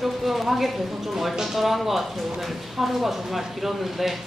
조금 하게 돼서 좀 얼떨떨한 것 같아요. 오늘 하루가 정말 길었는데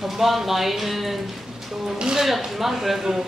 전반 나이는 좀 흔들렸지만 그래도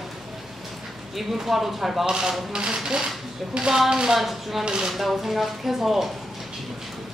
2분파로 잘 막았다고 생각했고 후반만 집중하면 된다고 생각해서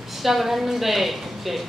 시작을 했는데 이제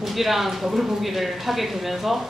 보기랑 더블 보기를 하게 되면서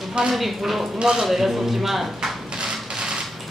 좀 하늘이 무너, 무너져 내렸었지만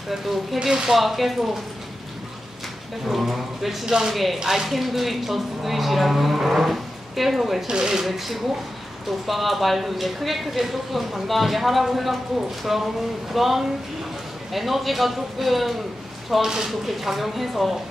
그래도 캐디 오빠가 계속 계속 외치던 게 I can do it, just do it이라고 계속 외쳐, 외치고 또 오빠가 말도 이제 크게 크게 조금 당당하게 하라고 해갖고 그런 그런 에너지가 조금 저한테 좋게 작용해서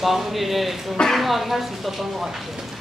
마무리를 좀 훌륭하게 할 수 있었던 것 같아요.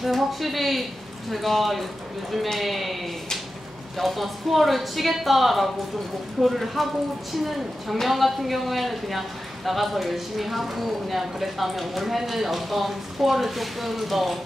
근데 확실히 제가 요, 요즘에 어떤 스코어를 치겠다라고 좀 목표를 하고 치는 작년 같은 경우에는 그냥 나가서 열심히 하고 그냥 그랬다면 올해는 어떤 스코어를 조금 더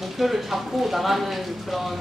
목표를 잡고 나가는 그런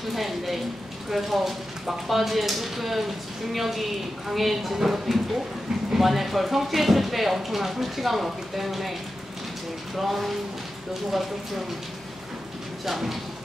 추세인데 그래서 막바지에 조금 집중력이 강해지는 것도 있고 만약 그걸 성취했을 때 엄청난 성취감을 얻기 때문에 그런 요소가 조금 있지 않나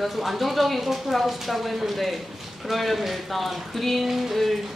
제가 좀 안정적인 골프를 하고 싶다고 했는데 그러려면 일단 그린을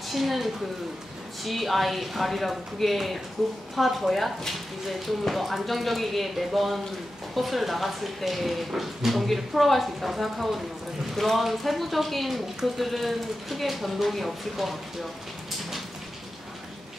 치는 그 GIR이라고 그게 높아져야 이제 좀 더 안정적이게 매번 코스를 나갔을 때 경기를 풀어갈 수 있다고 생각하거든요. 그래서 그런 세부적인 목표들은 크게 변동이 없을 것 같고요.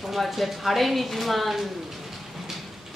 정말 제 바램이지만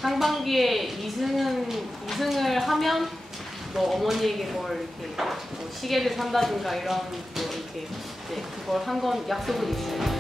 상반기에 2승은 2승을 하면 뭐 어머니에게 뭘 이렇게 뭐 시계를 산다든가 이런 뭐 이렇게 이제 그걸 한 건 약속은 있어요.